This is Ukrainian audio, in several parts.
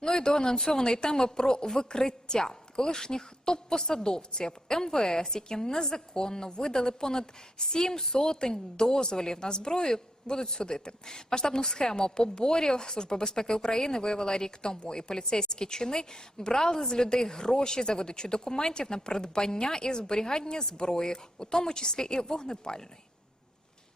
Ну і до анонсованої теми про викриття колишніх топ-посадовців МВС, які незаконно видали понад сім сотень дозволів на зброю, будуть судити. Масштабну схему поборів Служба безпеки України виявила рік тому. І поліцейські чини брали з людей гроші за видачу документів на придбання і зберігання зброї, у тому числі і вогнепальної.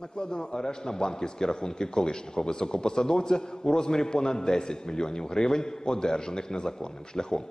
Накладено арешт на банківські рахунки колишнього високопосадовця у розмірі понад 10 мільйонів гривень, одержаних незаконним шляхом.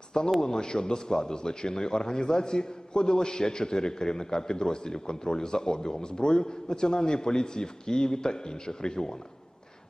Встановлено, що до складу злочинної організації входило ще чотири керівника підрозділів контролю за обігом зброю Національної поліції в Києві та інших регіонах.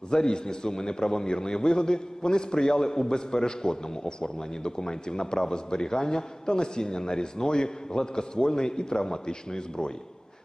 За різні суми неправомірної вигоди вони сприяли у безперешкодному оформленні документів на право зберігання та носіння нарізної, гладкоствольної і травматичної зброї.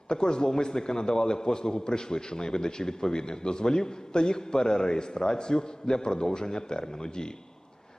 Також зловмисники надавали послугу пришвидшеної видачі відповідних дозволів та їх перереєстрацію для продовження терміну дії.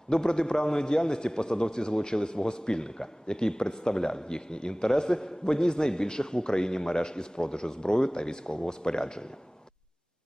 До протиправної діяльності посадовці залучили свого спільника, який представляв їхні інтереси в одній з найбільших в Україні мереж із продажу зброї та військового спорядження.